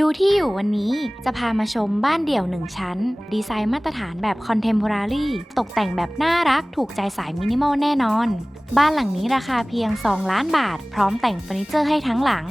ดูที่อยู่วันนี้จะพามาชมบ้านเดี่ยวหนึ่งชั้น ดีไซน์มาตรฐานแบบคอนเทม p o r a r y ตกแต่งแบบน่ารักถูกใจสายมินิมอลแน่นอน บ้านหลังนี้ราคาเพียง 2 ล้านบาท พร้อมแต่งเฟอร์นิเจอร์ให้ทั้งหลัง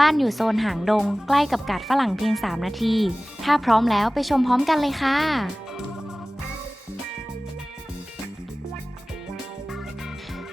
บ้านอยู่โซนหางดง ใกล้กับกาดฝรั่งเพียง 3 นาที ถ้าพร้อมแล้วไปชมพร้อมกันเลยค่ะ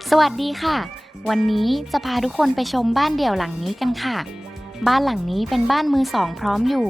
สวัสดีค่ะ วันนี้จะพาทุกคนไปชมบ้านเดี่ยวหลังนี้กันค่ะ บ้านหลังนี้เป็นบ้านมือสองพร้อมอยู่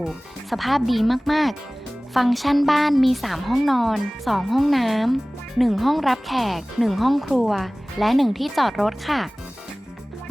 สภาพดีมากๆ ฟังก์ชันบ้านมี 3 ห้องนอน 2 ห้องน้ำ 1 ห้องรับแขก 1 ห้องครัว และ 1 ที่จอดรถค่ะ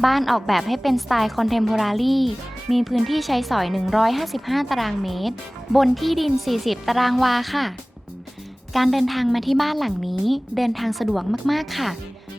บ้านออกแบบให้เป็นสไตล์คอนเทม p o r a r y มีพื้นที่ใช้สอย 155 ตารางเมตร บนที่ดิน 40 ตารางวาค่ะ การเดินทางมาที่บ้านหลังนี้เดินทางสะดวกมากๆค่ะ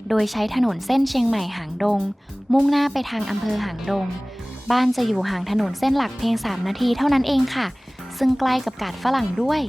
โดยใช้ถนนเส้นเชียงใหม่หางดง มุ่งหน้าไปทางอำเภอหางดง บ้านจะอยู่ห่างถนนเส้นหลักเพียง 3 นาทีเท่านั้นเองค่ะ ซึ่งใกล้กับกาดฝรั่งด้วย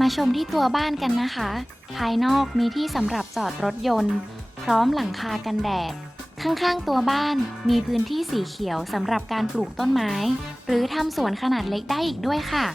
มาชมที่ตัวบ้านกันนะคะ ภายนอกมีที่สำหรับจอดรถยนต์ พร้อมหลังคากันแดด ข้างๆตัวบ้านมีพื้นที่สีเขียวสำหรับการปลูกต้นไม้ หรือทำสวนขนาดเล็กได้อีกด้วยค่ะ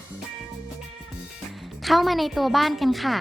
เข้ามาในตัวบ้านกันค่ะ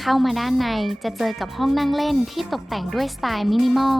เข้ามาด้านในจะเจอกับห้องนั่งเล่นที่ตกแต่งด้วยสไตล์มินิมอล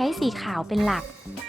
ช้สีขาวเป็นหลัก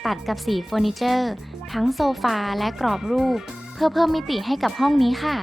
ตัดกับสีเฟอร์นิเจอร์ ทั้งโซฟาและกรอบรูป เพื่อเพิ่มมิติให้กับห้องนี้ค่ะ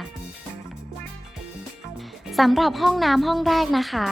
สำหรับห้องน้ำห้องแรกนะคะ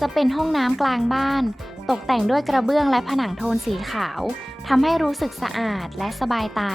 จะเป็นห้องน้ำกลางบ้าน ตกแต่งด้วยกระเบื้องและผนังโทนสีขาวทำให้รู้สึกสะอาดและสบายตา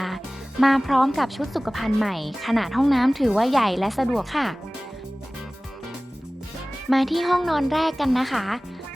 มาพร้อมกับชุดสุขภัณฑ์ใหม่ ขนาดห้องน้ำถือว่าใหญ่และสะดวกค่ะ มาที่ห้องนอนแรกกันนะคะ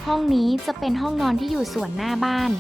ห้องนี้จะเป็นห้องนอนที่อยู่ส่วนหน้าบ้าน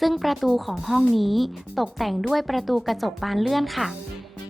ซึ่งประตูของห้องนี้ตกแต่งด้วยประตูกระจกบานเลื่อนค่ะ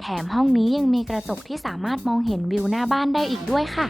แถมห้องนี้ยังมีกระจกที่สามารถมองเห็นวิวหน้าบ้านได้อีกด้วยค่ะ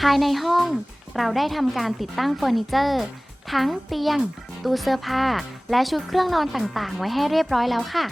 ภายในห้องเราได้ทำการติดตั้งเฟอร์นิเจอร์ ทั้งเตียง ตู้เสื้อผ้า และชุดเครื่องนอนต่างๆ ไว้ให้เรียบร้อยแล้วค่ะ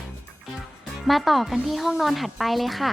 มาต่อกันที่ห้องนอนถัดไปเลยค่ะ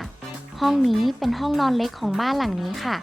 ห้องนี้เป็นห้องนอนเล็กของบ้านหลังนี้ค่ะ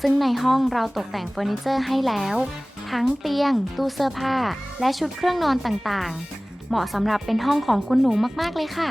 ซึ่งในห้องเราตกแต่งเฟอร์นิเจอร์ให้แล้ว ทั้งเตียง ตู้เสื้อผ้า และชุดเครื่องนอนต่างๆ เหมาะสำหรับเป็นห้องของคุณหนูมากๆเลยค่ะ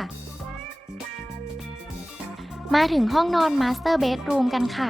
มาถึงห้องนอนมาสเตอร์เบดรูมกันค่ะ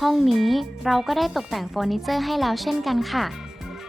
ห้องนี้เราก็ได้ตกแต่งเฟอร์นิเจอร์ให้แล้วเช่นกันค่ะ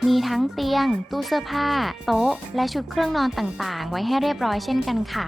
มีทั้งเตียง ตู้เสื้อผ้า โต๊ะ และชุดเครื่องนอนต่างๆ ไว้ให้เรียบร้อยเช่นกันค่ะ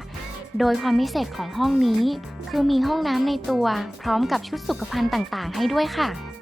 โดยความพิเศษของห้องนี้ คือมีห้องน้ำในตัว พร้อมกับชุดสุขภัณฑ์ต่างๆ ให้ด้วยค่ะ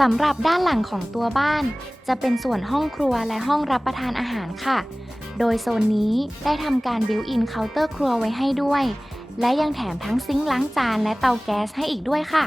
สำหรับด้านหลังของตัวบ้าน จะเป็นส่วนห้องครัวและห้องรับประทานอาหารค่ะ โดยโซนนี้ได้ทำการบิวอินเคาน์เตอร์ครัวไว้ให้ด้วย และยังแถมทั้งซิงค์ล้างจานและเตาแก๊สให้อีกด้วยค่ะ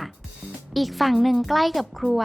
อีกฝั่งหนึ่งใกล้กับครัว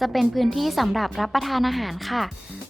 จะเป็นพื้นที่สำหรับรับประทานอาหารค่ะ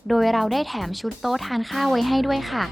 โดยเราได้แถมชุดโต๊ะทานข้าวไว้ให้ด้วยค่ะ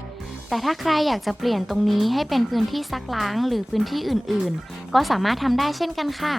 แต่ถ้าใครอยากจะเปลี่ยนตรงนี้ให้เป็นพื้นที่ซักล้างหรือพื้นที่อื่นๆ ก็สามารถทำได้เช่นกันค่ะ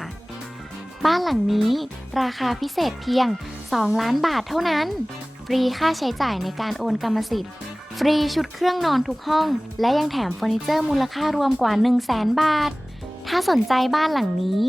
บ้านหลังนี้ ราคาพิเศษเพียง 2 ล้านบาทเท่านั้น ฟรีค่าใช้จ่ายในการโอนกรรมสิทธิ์ ฟรีชุดเครื่องนอนทุกห้อง และยังแถมเฟอร์นิเจอร์มูลค่ารวมกว่า 1 0 0 0 0แสนบาท ถ้าสนใจบ้านหลังนี้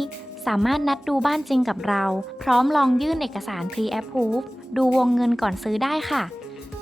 สามารถนัดดูบ้านจริงกับเรา พร้อมลองยื่นเอกสาร Pre-Approve ดูวงเงินก่อนซื้อได้ค่ะ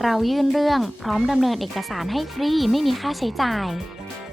เรายื่นเรื่องพร้อมดำเนินเอกสารให้ฟรีไม่มีค่าใช้จ่าย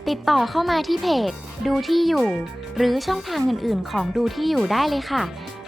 ติดต่อเข้ามาที่เพจ ดูที่อยู่ หรือช่องทางอื่นๆ ของดูที่อยู่ได้เลยค่ะ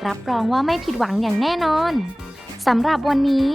รับรองว่าไม่ผิดหวังอย่างแน่นอนสำหรับวันนี้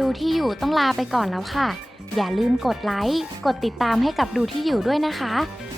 ดูที่อยู่ต้องลาไปก่อนแล้วค่ะ อย่าลืมกดไลค์ กดติดตามให้กับดูที่อยู่ด้วยนะคะ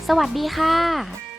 สวัสดีค่ะ